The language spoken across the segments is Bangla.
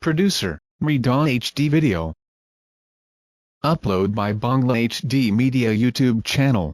Producer, Redon HD Video. Upload by Bangla HD Media YouTube channel.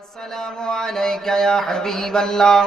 السلام عليك يا حبيب الله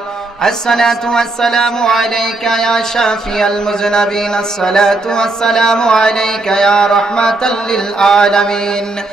الصلاة والسلام عليك يا شافي المذنبين الصلاة والسلام عليك يا رحمة للعالمين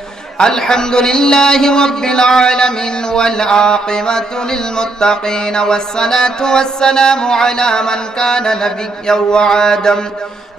الحمد لله رب العالمين والعاقبة للمتقين والصلاة والسلام على من كان نبيا وآدم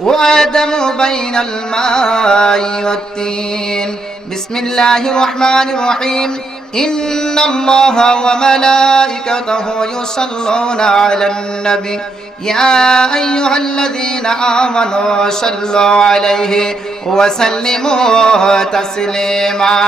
وآدم بين الماء والتين. بسم الله الرحمن الرحيم. إن الله وملائكته يصلون على النبي. يا أيها الذين آمنوا صلوا عليه وسلموا تسليما.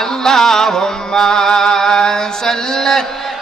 اللهم صل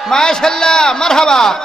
ما شاء الله مرحبا.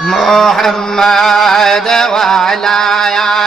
محمد وعلى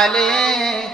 آله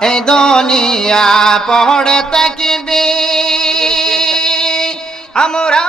এই দুনিয়া পড়ে তাকিবি আমরা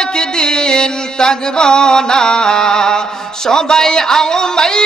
একদিন থাকব না। সবাই আমাই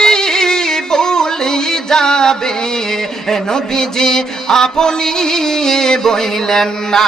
বলি যাবে। নবীজি, আপনি বইলেন না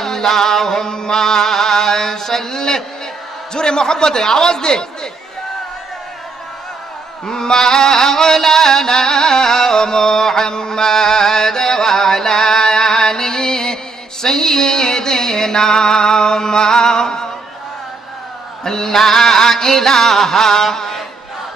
আল্লাহ জুড়ে মোহব্বতে আওয়াজ দে। মা محمد وعلى آله سيدنا لا إله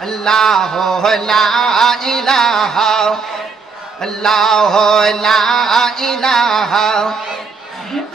الله لا إله الله لا إله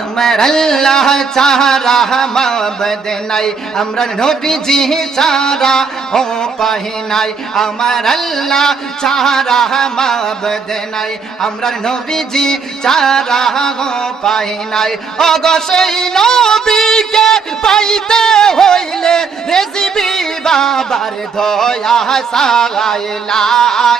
আমার আল্লাহ চারা মাবদ নাই আমরা নবীজি চারা ও পাহি নাই আমার আল্লাহ চারা মাবদ নাই আমরা নবীজি চারা ও পাহি নাই অগ সেই নবীকে পাইতে হইলে রেজিবি বাবার ধয়া সাগাইলা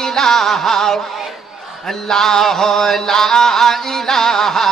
ইলাহা আল্লাহ লা ইলাহা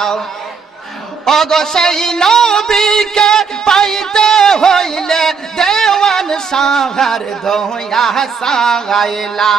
অগো সেই নবীকে পাইতে হইলে দেওয়ান সাহার দয়া সাগাইলা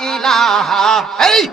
ইলাহা। এই!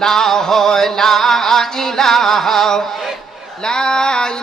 লাহ লা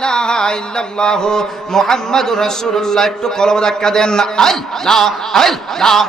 লা ইল্লাল্লাহ মুহাম্মাদুর রাসূলুল্লাহ। একটু কলব ধাক্কা দেন না। আল্লাহ আল্লাহ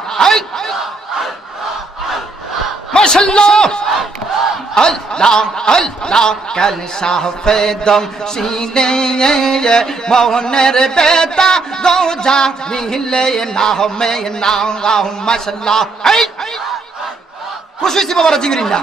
মোহনের বেতা গোজা নিলে খুশি জিগরিন না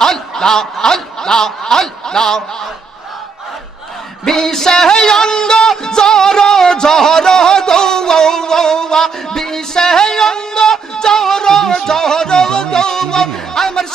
আল্লাহ আল্লাহ আল্লাহ। বিষয়ঙ্গ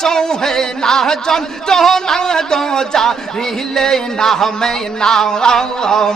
সৌহে না জন জনা গজা রিলে না মে না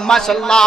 মশলা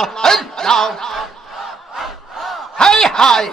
হাই হাই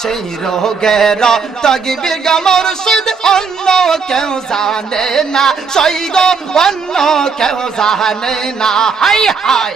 সেই রোগের তগিবির গামর সুদ অন্য কেউ জানে না সৈগ অন্য কেউ জানে না হাই হাই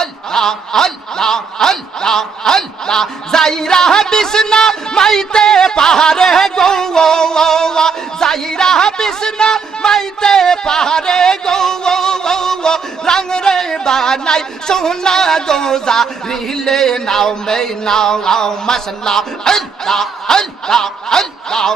আল্লাহ আল্লাহ আল্লাহ আল্লাহ। যাইরা বিষ্ণা মাইতে পাহাড়ে গো যাইরা বিষ্ণা মাইতে পাহাড়ে গো রং রে বানাই সোনা গোজা, রিলে নাও মে নাও মশলা। আল্লাহ আল্লাহ আল্লাহ।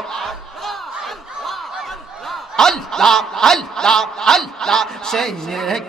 আল্লাহ আল্লাহ আল্লাহ সেই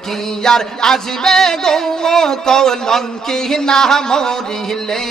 কি আর আসবে গো কলঙ্কি না মরিলে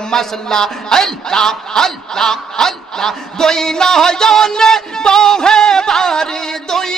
মশলা আল্লাহ আল্লাহ আল্লাহ, দুই নয়নে বহে বাড়ি, দুই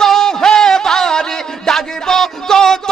বহে ডাকব কত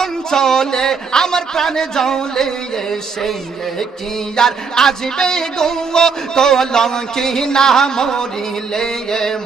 অঞ্চলে, আমার প্রাণে জলে সেই কি আর আসবে গো কলঙ্কি না মরিলে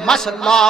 মশলা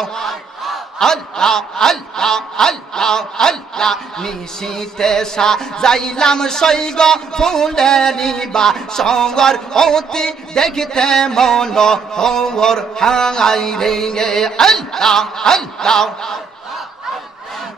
সঙ্গর অতি দেখিতে মন হওর হাঙাই রে আল্লাহ আল্লাহ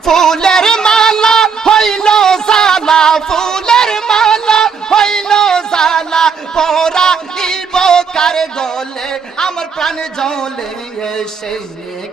ফুলের মালা হইল জালা, ফুলের মালা হইল জালা। পরা ইব কার গলে, আমার প্রাণ জলে এসে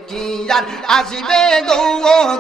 কি আর আসবে গৌ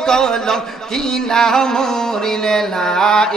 কলম? কি না মরিলে? লা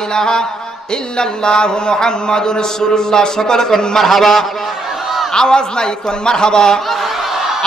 ইলাহা ইল্লাল্লাহ মুহাম্মাদুর রাসূলুল্লাহ। সকল কোন মারহাবা? আওয়াজ নাই কোন মারহাবা?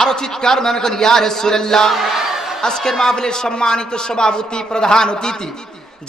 আরও চিৎকার মনে করেন ইয়া রাসূলুল্লাহ। আজকের মাহফিলের সম্মানিত সভাপতি, প্রধান অতিথি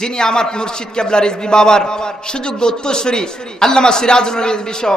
যিনি আমার মুর্শিদ কেবলা রিজবি বাবার সুযোগ্য উত্তরসূরি আল্লামা সিরাজুল রিজবি সহ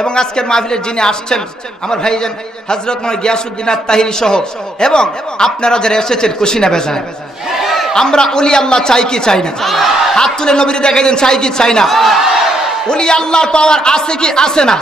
এবং আজকের মাহফিলের যিনি আসছেন আমার ভাইজান হযরত মনে গিয়াসউদ্দিন আত-তাহিরি সহ এবং আপনারা যারা এসেছেন কুশিনা বেজায়, আমরা ওলি আল্লাহ চাই কি চাই না? হাত তুলে নবীর দেখাই দেন, চাই কি চাই না? ওলি আল্লাহর পাওয়ার আছে কি আছে না?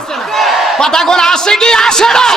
পাতাগোনা আসে কি আসে না?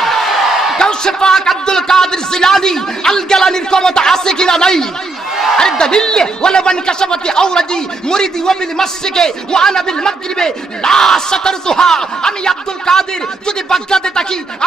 গাউসে আব্দুল কাদের জিলানি আল গালানির ক্ষমতা আছে কিনা নাই? আরে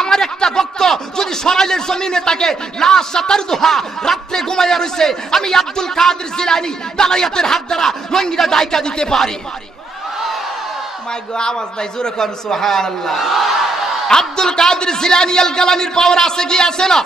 আমার একটা ভক্ত যদি সরাইলের জমিনে থাকে, লা সাতারতুহা, রাত্রে ঘুমাইয়া রইছে, আমি আব্দুল কাদের জিলানি, দালায়াতের হাত দ্বারা লঙ্গিটা ডাইকা দিতে পারি। মাই আওয়াজ নাই, জোরে কোন, সুবহানাল্লাহ। আব্দুল কাদের জিলানি আল গালানির পাওয়ার আছে কি আছে না?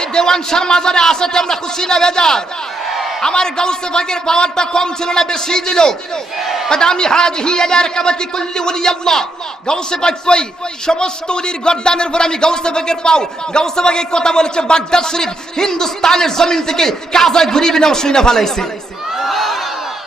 এই দেওয়ান শাহ মাজারে আসাতে আমরা খুশি না বেজার। আমার গাউসে পাকের পাওয়ারটা কম ছিল না, বেশি দিল আমি হাজিহি আলার কাবাতি কুল্লি ওলি আল্লাহ গাউসে পাক কই? সমস্ত ওলির গর্দানের পর আমি গাউসে পাকের পাও। গাউসে পাক কথা বলেছে, বাগদাদ শরীফ হিন্দুস্তানের জমিন থেকে কাজা ঘুরিবি না শুনে ফেলাইছে।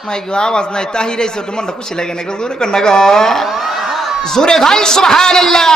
মাই গো, আওয়াজ নাই তাহিরাই তো মনটা খুশি লাগে না গো, জোরে কর না গো। জোরে গান সুবহানাল্লাহ।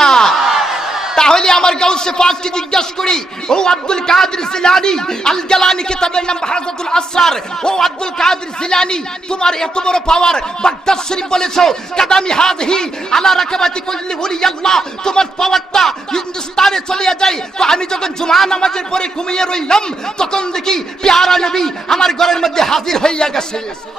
তাহলে আমার গাউসে পাককে জিজ্ঞাসা করি, ও আব্দুল কাদের জিলানি, আল গালানি কিতাবের নাম হাজাতুল আসরার। ও আব্দুল কাদের জিলানি, তোমার এত বড় পাওয়ার বাগদাদ শরীফ বলেছ, কাদামি হাজহি আলা রাকাবাতি কুল্লি ওলি আল্লাহ তোমার পাওয়ারটা হিন্দুস্তানে চলে যায়। তো আমি যখন জুমা নামাজের পরে ঘুমিয়ে রইলাম, তখন দেখি পেয়ারা নবী আমার ঘরের মধ্যে হাজির হইয়া গেছে।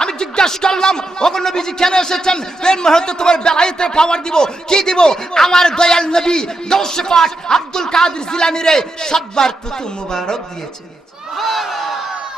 আমি জিজ্ঞাসা করলাম ওগো নবীজি কেন এসেছেন? এর মুহূর্তে তোমার বেলায়েতে পাওয়ার দিব কি দিব? আমার দয়াল নবী দৌসে পাক আব্দুল কাদের জিলানি রে সাতবার তুতু মুবারক দিয়েছে।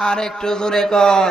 আর একটু জোরে কর।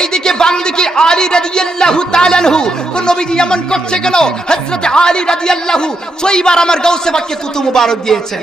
এইদিকে বাম দিকে আলী রাদিয়াল্লাহু তাআলা আনহু কোন নবীজি এমন করছে কেন? হযরত আলী রাদিয়াল্লাহু ছয়বার আমার গাউসে পাককে তুতু মুবারক দিয়েছেন।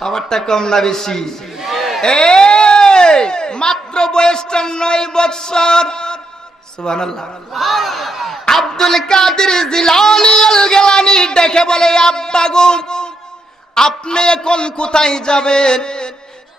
পাওয়ারটা কম না বেশি। এই মাত্র বয়সটা নয় বছর। আব্দুল কাদের জিলানি দেখে বলে, আব্বা গো, আপনি এখন কোথায় যাবেন?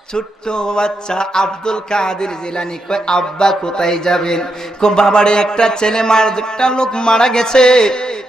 ছোট্ট বাচ্চা আব্দুল কাদের জিলানি কয়, আব্বা, কোথায় যাবেন? কো, বাবারে, একটা ছেলে মার, একটা লোক মারা গেছে,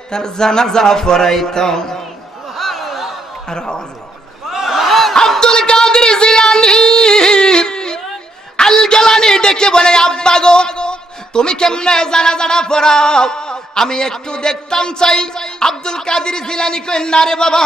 তার জানাজা পড়াইতাম। আর আব্দুল কাদের জিলানি আল গেলানি ডেকে বলে আব্বা গো তুমি কেমনে জানা জানা পড়াও? আমি একটু দেখতাম চাই আব্দুল কাদির জিলানি কই না রে বাবা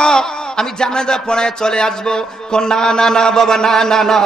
আমি জানাজা পড়ায় চলে আসব। কোন না না না বাবা না না না।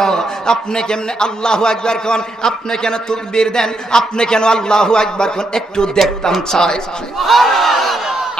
আপনি কেমনে আল্লাহু আকবার কোন আপনি কেন তাকবীর দেন? আপনি কেন আল্লাহু আকবার কোন? একটু দেখতাম চাই।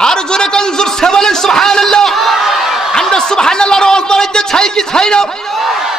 আর জোরে কোন জোর সে বলেন সুবহানাল্লাহ। আমরা সুবহানাল্লাহর বাড়াইতে চাই কি চাই না?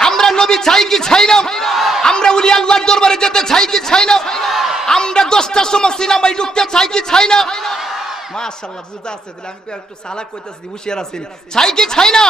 আমরা নবী চাই কি চাই না? আমরা উলি আল্লাহর দরবারে যেতে চাই কি চাই না? আমরা দশটার সময় সিনেমায় ঢুকতে চাই কি চাই না? মাশাআল্লাহ বুঝা আছে দিলে আমি একটু সালাক কইতাছি হুশিয়ার আছি। চাই কি চাই না?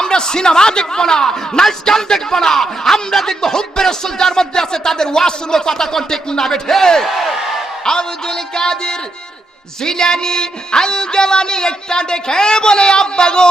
আমরা সিনেমা দেখব না নাচ গান দেখব না আমরা দেখব হুব্বে রাসূল যার মধ্যে আছে তাদের ওয়াজ শুনব কথা কোন ঠিক না বেঠে। আব্দুল কাদের জিলানি আল গালানি একটা দেখে বলে, আব্বা গো,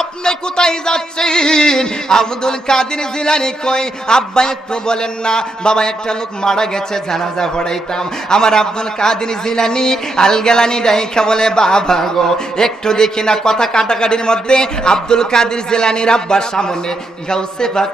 আপনি কোথায় যাচ্ছেন? আব্দুল কাদের জিলানি কই আব্বা, একটু বলেন না, বাবা একটা লোক মারা গেছে, জানাজা পড়াইতাম। আমার আব্দুল কাদের জিলানি আল গালানি ডাইখা বলে, বাবা গো, একটু দেখি না। কথা কাটাকাটির মধ্যে আব্দুল কাদের জিলানির আব্বার সামনে গাউসে পাক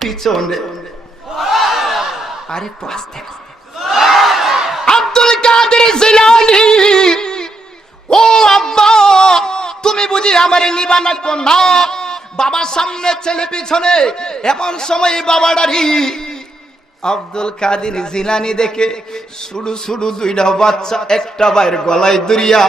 পিছনে। আরে পাশ দেখো আব্দুল কাদের জিলানি। ও আব্বা, তুমি বুঝি আমারে নিবা না কোন না? বাবার সামনে, ছেলে পিছনে, এমন সময় বাবাডারি আব্দুল কাদের জিলানি দেখে শুধু শুধু দুইটা বাচ্চা, একটা ভাইয়ের গলায় দরিয়া,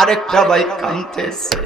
আরেকটা ভাই কানতেছে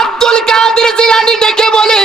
আব্দুল কাদের জিলানি দেখে বলে,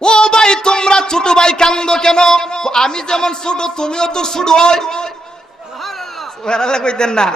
ও ভাই, তোমরা ছোট ভাই কান্দ কেন? আমি যেমন ছোট, তুমিও তো ছোট হয়। কইতেন না।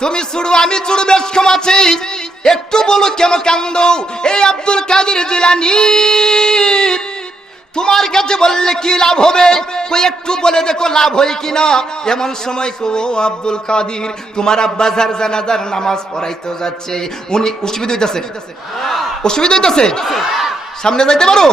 তুমি ছুড়ু আমি ছুড়ু বেশ কম একটু বলো কেন কান্দ? এই আব্দুল কাদের জিলানি। তোমার কাছে বললে কি লাভ হবে? কই একটু বলে দেখো লাভ হয় কিনা। এমন সময় কো আব্দুল কাদির, তোমার আব্বা যার জানাজার নামাজ পড়াইতে যাচ্ছে, উনি অসুবিধা হইতাছে। অসুবিধা হইতাছে? সামনে যাইতে পারো?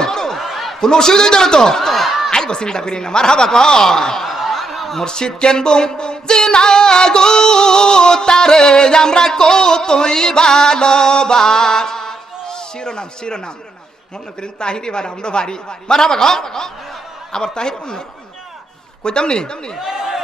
কোনো অসুবিধা হইতে না তো? আইব, চিন্তা করি না মার হাবা কয়। মুর্শিদ কেনবো যে না গো, তারে আমরা কতই ভালোবাস। শিরোনাম শিরোনাম। মনে করেন তাহিরি বার আমরা বাড়ি মারা বাবা আবার তাহির কইতাম নি?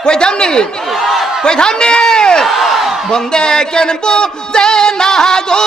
কইতাম নি? কইতাম নি? বন্দে কেন বুদে না গো,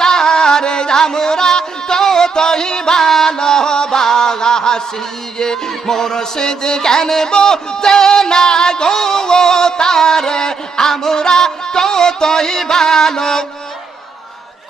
তার আমরা কতই ভালো বাগাসি মোর সিদ কেন বুদে না গো, তার আমরা কতই ভালো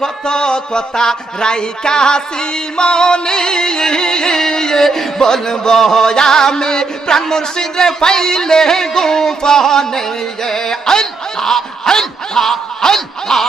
কত কথা রাইকাসি মনে। বলব আমি প্রাণ মুর্শিদে পাইলে গোপনে আল্লাহ আল্লাহ আল্লাহ।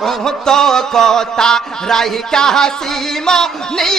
কত কথা রাইকাসি মনে।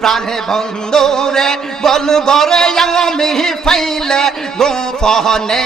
প্রাণে বন্ধুরে বল গরে আমি ফাইলে গোপনে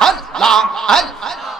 আল্লাহ আল্লাহ।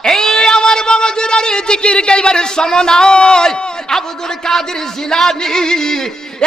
এই আমার বাবা জিরারি জিকির কেবার সম নয় আব্দুল কাদের জিলানি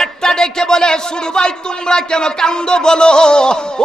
একটা ডেকে বলে শুরু ভাই, তোমরা কেন কান্দ বলো?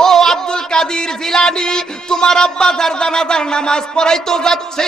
ও আব্দুল কাদের জিলানি, তোমার আব্বা দার জানাজার নামাজ পড়াই তো যাচ্ছে।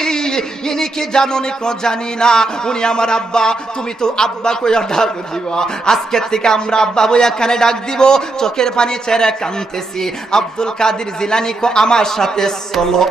ইনি কি জানো নি জানি না। উনি আমার আব্বা, তুমি তো আব্বা কইয়া ডাক দিবা। আজকের থেকে আমরা আব্বা বই এখানে ডাক দিব। চোখের পানি ছেড়ে কানতেছি আব্দুল কাদির জিলানি কো আমার সাথে চলো।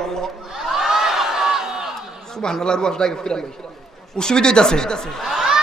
সুবহানাল্লাহর ওয়াজ ডাকে ফিরা লই অসুবিধা হইতাছে।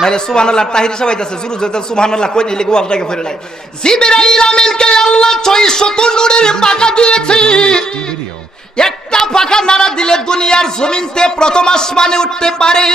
নাইলে সুবহানাল্লাহ তাহির সবাই আছে জুরু সুবহান সুবহানাল্লাহ কই নিলে গোয়াল ডাকে ফিরা নাই। জিবরাইল আমিনকে আল্লাহ 600 নূরের পাকা দিয়েছি। একটা পাকা নাড়া দিলে দুনিয়ার জমিনতে প্রথম আসমানে উঠতে পারে।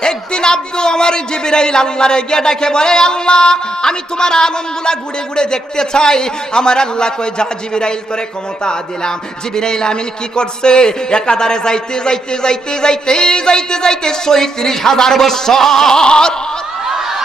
একদিন আব্দু আমার জিবিরাইল আল্লাহরে গিয়া ডাকে, বলে, আল্লাহ, আমি তোমার আনন্দগুলা ঘুরে ঘুরে দেখতে চাই। আমার আল্লাহ কই যা জিবিরাইল তোরে ক্ষমতা দিলাম। জিবিরাইল আমিন কি করছে? একাধারে যাইতে যাইতে যাইতে যাইতে যাইতে যাইতে সৈত্রিশ হাজার বছর।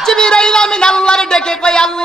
জিবিরাইল আমিন আল্লাহরে ডেকে কই আল্লাহ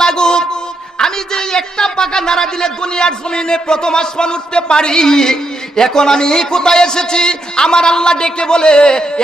আমি যে একটা পাকা নাড়া দিলে দুনিয়ার জমিনে প্রথম আসমান উঠতে পারি। এখন আমি কোথায় এসেছি? আমার আল্লাহ ডেকে বলে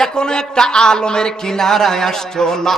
এখনও একটা আলমের কিনারায় আসছো না।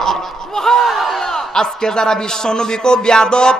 আজকে যারা বিশ্ব নবী কো বিয়াদব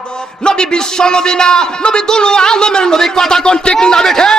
নবী বিশ্ব নবী না নবী দুলু আলমের নবী কথা কোন ঠিক না বেঠে?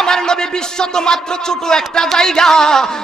আমার নবী বিশ্ব তো মাত্র ছোট একটা জায়গা।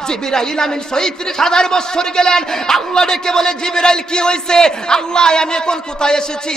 জিবিরাইল আমিন সৈত্রিশ হাজার বছর গেলেন। আল্লাহ ডেকে বলে জিবিরাইল কি হয়েছে? আল্লাহ আমি এখন কোথায় এসেছি?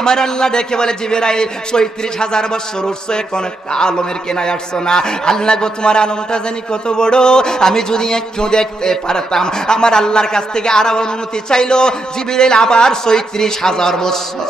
আমার আল্লাহ ডেকে বলে জিবিরাইল সৈত্রিশ হাজার বছর উঠছে এখন আলমের কেনায় আসছো না। আল্লাহ গো তোমার আলমটা জানি কত বড়। আমি যদি একটু দেখতে পারতাম আমার আল্লাহর কাছ থেকে আরও অনুমতি চাইলো জিবিরাইল আবার সৈত্রিশ হাজার বছর।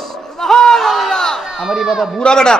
আমারই বাবা বুড়া বেটা।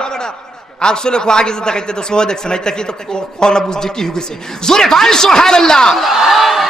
আসলে আগে যে দেখাইতে তো সবাই দেখছে না এটা কি তো কোনা বুঝছি কি হইছে? জোরে কয়, সুবহানাল্লাহ।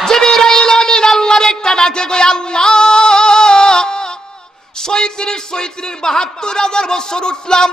জিবরাইল আল্লাহর একটা ডাকে কই আল্লাহ! সৈত্রিশ সৈত্রিশ, বাহাত্তর হাজার বছর উঠলাম।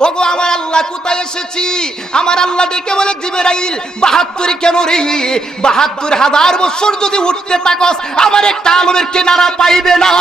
ওগো, আমার আল্লাহ কোথায় এসেছি? আমার আল্লাহ ডেকে বলে, জিবেরাইল কেন রে? বাহাত্তর হাজার বছর যদি উঠতে আমার একটা আলমের কেনারা পাইবে না।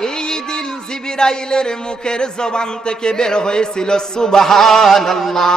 এই দিন জিবিরাইলের মুখের জবান থেকে বের হয়েছিল, সুবহানাল্লাহ।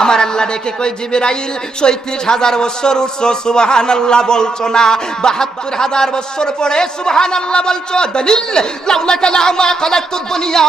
আমার আল্লাহ ডেকে কই জিবিরাইল, সৈত্রিশ হাজার বছর উঠছো, সুবহানাল্লাহ বলছো না। বাহাত্তর হাজার বছর পরে সুবহানাল্লাহ বলছো, দলিল, লাউলাকা লামা খালাকতু দুনিয়া,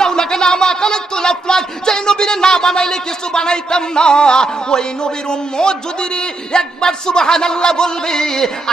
লাউলাকা লামা খালাকতু আফলাক যেই নবীরে না বানাইলে কিছু বানাইতাম না। ওই নবীর উম্মত যদি একবার সুবহানাল্লাহ বলবি,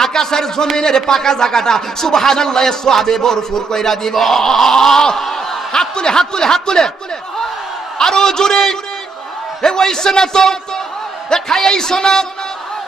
আকাশের জমিনের পাকা জায়গাটা সুবহানাল্লাহ সোয়াবে ভরপুর কইরা দিব। হাত তুলে হাত তুলে হাত তুলে। আরও জোরে। এ ওইছে না তো, এ খাইয়াইছো না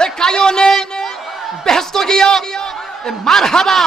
এ খাইও নে। ব্যস্ত গিয়া, এ মার হাবা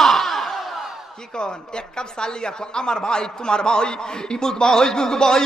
কন, এক কাপ আমার ভাই, তোমার ভাই, ইমুক ভাই ইমুক ভাই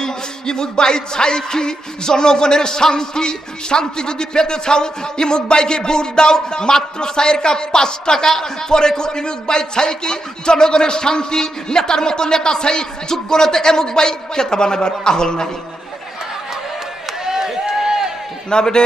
ইমুক ভাই চাই কি? জনগণের শান্তি শান্তি যদি পেতে চাও, ইমুক ভাইকে ভোট দাও, মাত্র চায়ের কাপ পাঁচ টাকা। পরে ইমুক ভাই চাই কি? জনগণের শান্তি, নেতার মতো নেতা চাই, যোগ্য নেতা এমুক ভাই। খেতা বানাবার আহল নাই। না বেটে?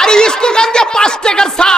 আরে স্লোগান দিয়ে পাঁচ টাকার চা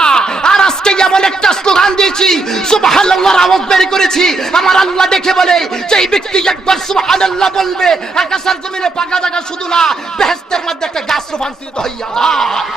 আর আজকে এমন একটা স্লোগান দিয়েছি সুবহানাল্লাহর আওয়াজ বের করেছি। আমার আল্লাহ দেখে বলে যে এই ব্যক্তি একবার সুবহানাল্লাহ বলবে, আকাশের জমিনে পাকা জায়গা শুধু না, বেহেশতের মধ্যে একটা গাছ রূপান্তরিত হইয়া যায়।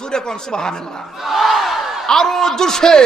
জুড়ে কোন সুবহানাল্লাহ? আরও জোরসে।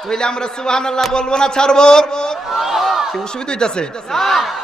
তাহলে আমরা সুবহানাল্লাহ বলব না, ছাড়বো। কি অসুবিধা হইতাছে?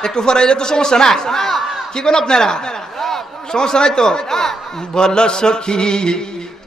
একটু ফরাইলে তো সমস্যা না? কি কোন আপনারা? সমস্যা নাই তো? বল সখী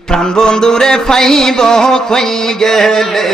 প্রাণ বন্ধুরে পাইব কই গেলে?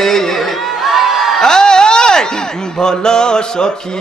বল সখী,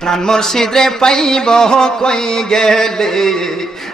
প্রাণ মুর্শিদরে পাইব কই গেলে?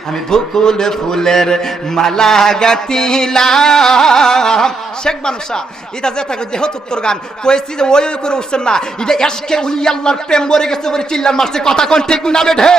আমি বকুল ফুলের মালা গাতিলাম শেখ মানুষা এটা যে থাকে দেহ তোর গান। কয়েছি যে ওই ওই করে উঠছেন না। এটা এসকে উলি আল্লাহর প্রেম বরে গেছে বলে চিল্লার মারছে। কথা কোন ঠিক না বেঠে?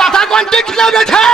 কথা কোন ঠিক না বেঠে?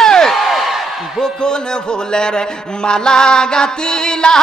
বকুল ফুলের মালা গাতিলাম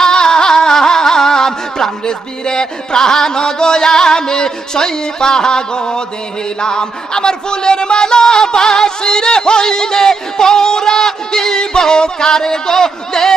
প্রাণ রেসবিরে, প্রাণ গোয়ামে সই পাগ দিলাম আমার ফুলের মালা বাসিরে হইলে পৌরা ইব কারে গো দে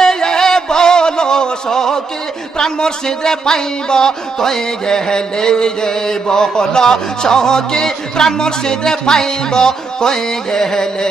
বলো সখী? প্রাণ মুর্শিদরে পাইব, কই গেলে রে বলো সখী? প্রাণ মুর্শিদরে পাইব, কই গেলে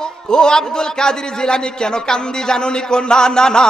ও আব্দুল কাদের জিলানি, কেন কান্দি জানুনি কোন? না না না।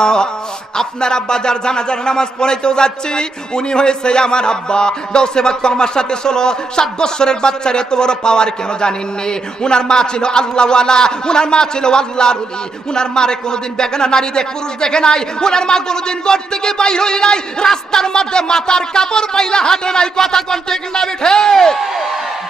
আপনার আব্বা যার জানাজার নামাজ পড়াইতেও যাচ্ছি, উনি হয়েছে আমার আব্বা। দৌসে বাক্য আমার সাথে, ষোলো, সাত বছরের বাচ্চার এত বড় পাওয়ার কেন জানেননি? উনার মা ছিল আল্লাহওয়ালা, উনার মা ছিল আল্লাহর উলি উনার মারে কোনোদিন বেগানা নারী দেখ, পুরুষ দেখে নাই। উনার মা কোনোদিন ঘর থেকে বাইর হই নাই। রাস্তার মধ্যে মাথার কাপড় পাইলা হাঁটে নাই। কথা কোন ঠিক না বেঠে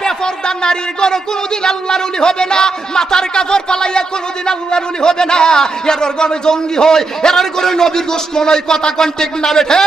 বেফরদা নারীর গড় কোনোদিন আল্লাহর উলি হবে না, মাথার কাপড় পালাইয়া কোনোদিন আল্লাহর উলি হবে না। এর গড়ে জঙ্গি হয় এর গড়ে নবীর দুশ্মন হয় কথা কোন ঠিক না বেঠে?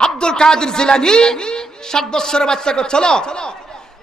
আব্দুল কাদের জিলানি সাত বছরের বাচ্চাকে চলো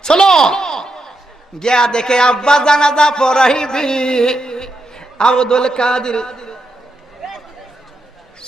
চলো। গিয়া দেখে আব্বা জানাজা পড়াইবি। আব্দুল কাদের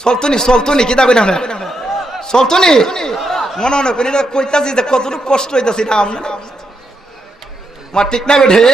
চলতনি চলতনি কিতা কই না চলতনি মনে মনে করি কইতাছি যে কতটুকু কষ্ট হইতাছি না। আমরা আমার ঠিক না বেঠে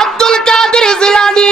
আব্দুল কাদের জিলানি,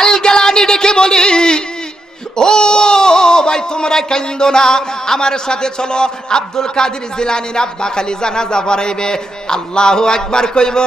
আল গেলানি ডেকে বলি, ও ভাই, তোমরা কান্দো না, আমার সাথে চলো। আব্দুল কাদের জিলানির আব্বা খালি জানাজা পড়াইবে। আল্লাহু আকবার কইব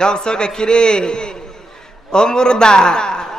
গাউসকে কিরে ও মুর্দা,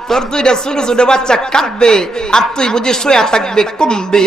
তোর দুইটা ছোট ছোট বাচ্চা কাটবে, আর তুই বুঝি শুয়ে থাকবে, কমবে।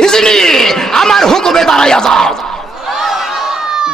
আমার হুকুমে দাঁড়াইয়া যাও।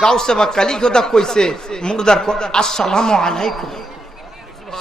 গাউসে বা কালি কথা কইছে, মুর্দার আসসালামু আলাইকুম।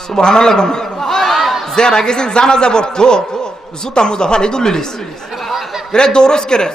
সুবহানাল্লাহ যারা গেছেন জানা যাব তো জুতা মুজা ফালাই দুলিলিস রে দৌরস করে।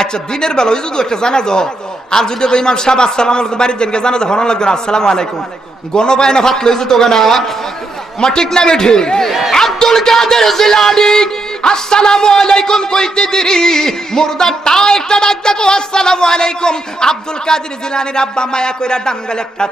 আচ্ছা দিনের বেলা ওই যদি একটা জানা যাও আর যদি ইমাম সাহেব আসসালামু আলাইকুম, বাড়ির জনকে জানা যাও হরান লাগবে আসসালামু আলাইকুম। গণ পায় না ফাট লইছে তো না। মা ঠিক না, বেঠি। আব্দুল কাদের জিলানি কইতে একটা ডাক দেখো আলাইকুম। আব্দুল জিলানির আব্বা মায়া কইরা ডাঙ্গালে একটা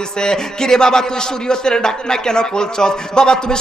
দিছে। কিরে বাবা, তুই ডাক না কেন বাবা, তুমি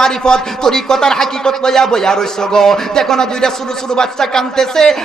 মারিফত, তরিকতার হাকিকত লইয়া বইয়া রইছ গো। দেখো না, দুইটা ছোট ছোট বাচ্চা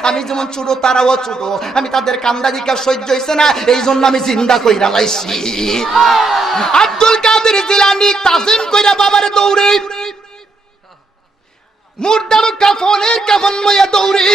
আমি যেমন ছোট, তারাও ছোট। আমি তাদের কান্দা দিকে সহ্য হইছে না এই জন্য আমি জিন্দা কইরা লাইছি। আব্দুল কাদের জিলানি তাজিম কইরা বাবারে দৌড়ে মুর্দার কাফনের কাফন ময়া দৌড়ে?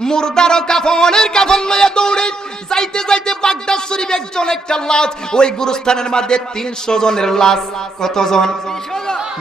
মুর্দার কাফনের কাফন লইয়া দৌড়ে। যাইতে যাইতে বাগদাদ শরীফ একজন একটা লাশ, ওই গুরুস্থানের মধ্যে তিনশো জনের লাশ। কতজন?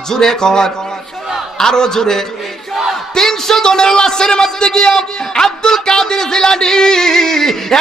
জুড়ে কর আরও জুড়ে। তিনশো জনের লাশের মধ্যে গিয়া আব্দুল কাদের জিলানি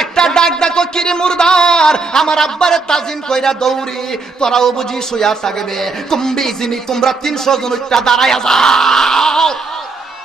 একটা ডাক ডাকো, কিরে মুরদার, আমার আব্বারে তাজিম কইরা দৌড়ি, তোরাও বুঝি শুয়া থাকবে। কুম্বি জিনি তোমরা তিনশো জন উঠটা দাঁড়ায়া যাও।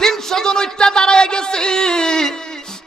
তিনশো জন উঠটা দাঁড়ায় গেছি।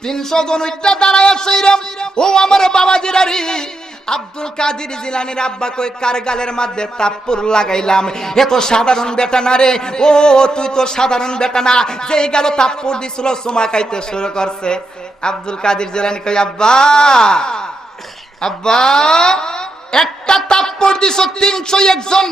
তিনশো জন উঠটা দাঁড়ায় ও আমার বাবাজিরা রে আব্দুল কাদির জিলানির আব্বা কই, কার গালের মধ্যে তাপ্পুর লাগাইলাম? এত সাধারণ বেটা না রে। ও, তুই তো সাধারণ বেটা না। যেই গেল তাপ্পুর দিছিল সুমা খাইতে শুরু করছে। আব্দুল কাদির জিলানি কই, আব্বা! আব্বা! একটা তাপ্পড় দিছ তিনশো একজন,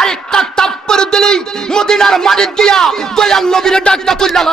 আরেকটা তাপ্পড় দিলেই মদিনার মালিক গিয়া দয়াল নবীর ডাকটা তুললাম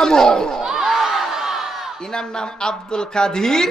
ইনার নাম আব্দুল কাদির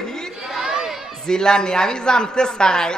জিলানি, আমি জানতে চাই।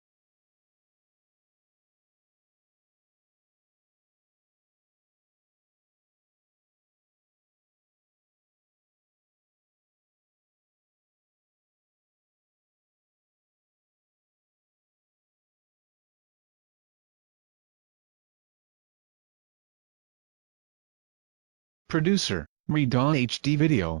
Producer, Redon HD Video.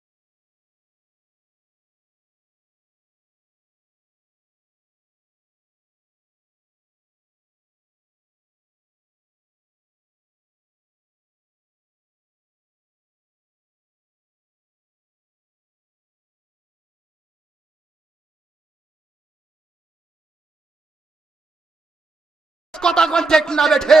কথা কোন ঠিক না বেঠে।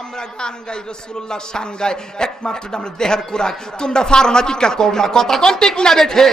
আমরা গান গাই রসুল্লাহ শান গাই, একমাত্র দেহের কুরাক তোমরা ফারো না টিকা কর না, কথা কোন ঠিক না বেঠে।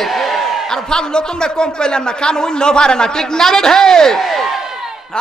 আর ভাবলো তোমরা কম পেলেন না, কান অন্য পারে না, ঠিক না বেঠে।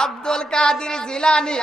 আব্দুল কাদের জিলানি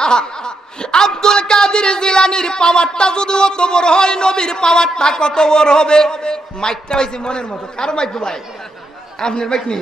আব্দুল কাদের জিলানির পাওয়ারটা যদি অত বড় হয়, নবীর পাওয়ারটা কত বড় হবে? মাইকটা হয়েছে মনের মতো, কার মাইক ভাই? আপনার মাইক নেই?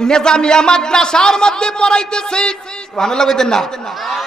নেজামিয়া মাদ্রাসার মধ্যে পড়াইতেছে। সুবহানাল্লাহ কইতেন না।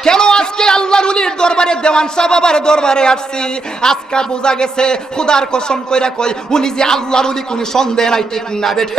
কেন আজকে আল্লাহর উলির দরবারে দেওয়ান বাবার দরবারে আসছি? আজকে বোঝা গেছে খুদার কসম কইরা কই, উনি যে আল্লাহর উলি কোনো সন্দেহ নাই, ঠিক না বেঠে।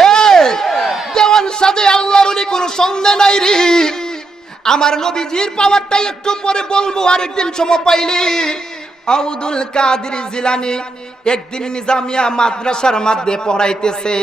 দেওয়ান সাথে আল্লাহর উলি কোনো সন্দেহ নাই রে। আমার নবীজির পাওয়ারটাই একটু পরে বলব, আরেকদিন সময় পাইলি। আউদুল কাদের জিলানি একদিন নিজামিয়া মাদ্রাসার মধ্যে পড়াইতেছে।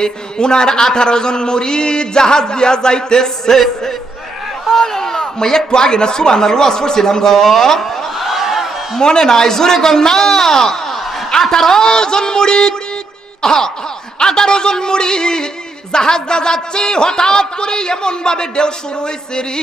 উনার আঠারো জন মুরিদ জাহাজ দিয়া যাইতেছে। একটু আগে না সুবান ওয়াজ করছিলাম গো। মনে নাই জোরে কর না। আঠারো জন আহা, আঠারো জন মুরিদ জাহাজ দা যাচ্ছে, হঠাৎ করে এমন ভাবে ঢেউ শুরু হয়েছে রে।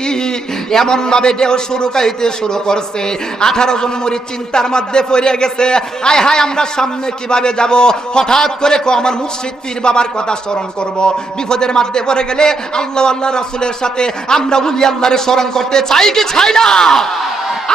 এমন ভাবে ঢেউ শুরু কাইতে শুরু করছে। আঠারো জন মুড়ি চিন্তার মধ্যে পড়ে গেছে। হায় হায়, আমরা সামনে কীভাবে যাব? হঠাৎ করে কো, আমার মুর্শিদ পীর বাবার কথা স্মরণ করব। বিপদের মধ্যে পড়ে গেলে আল্লাহ আল্লাহ রাসূলের সাথে আমরা উলি আল্লাহরে স্মরণ করতে চাই কি চাই না?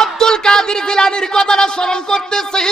আব্দুল কাদের জিলানির কথাটা স্মরণ করতেছি।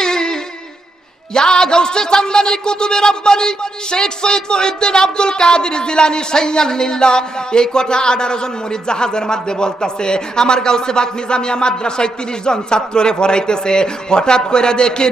ইয়া গাউসে চান্দানি কুতুবে রব্বানি শেখ সৈয়দ মুহিউদ্দিন আব্দুল কাদের জিলানি সাইয়ান লিল্লাহ। এই কথা 18 জন জাহাজের মধ্যে বলতাছে, আমার গাউসে নিজামিয়া মাদ্রাসায় 30 জন ছাত্ররে পড়াইতেছে। হঠাৎ কইরা দেখি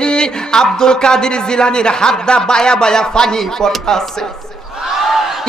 আব্দুল কাদের জিলানির হাত দা বায়া বায়া পানি পড়তাছে।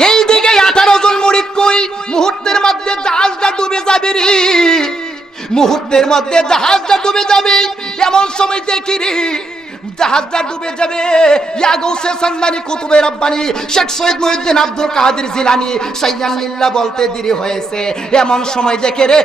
এই দিকে 18 জন মুরিদ কই, মুহূর্তের মধ্যে জাহাজটা ডুবে যাবে রে। মুহূর্তের মধ্যে জাহাজটা ডুবে যাবে। এমন সময় দেখি জাহাজটা ডুবে যাবে। শেখ সৈয়দ মুহিউদ্দিন আব্দুল জিলানি সাইয়ান বলতে দেরি হয়েছে। এমন সময় দেখে রে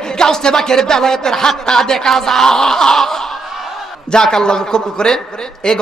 হাতটা দেখা আল্লাহ কবুল করে, এই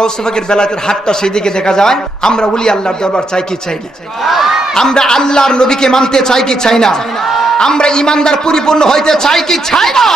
হাতটা সেই দিকে দেখা যায়। আমরা উলি আল্লাহর দরবার চাই কি চাই আমরা আল্লাহর নবীকে মানতে চাই কি চাই না? আমরা ইমানদার পরিপূর্ণ হইতে চাই কি চাই না?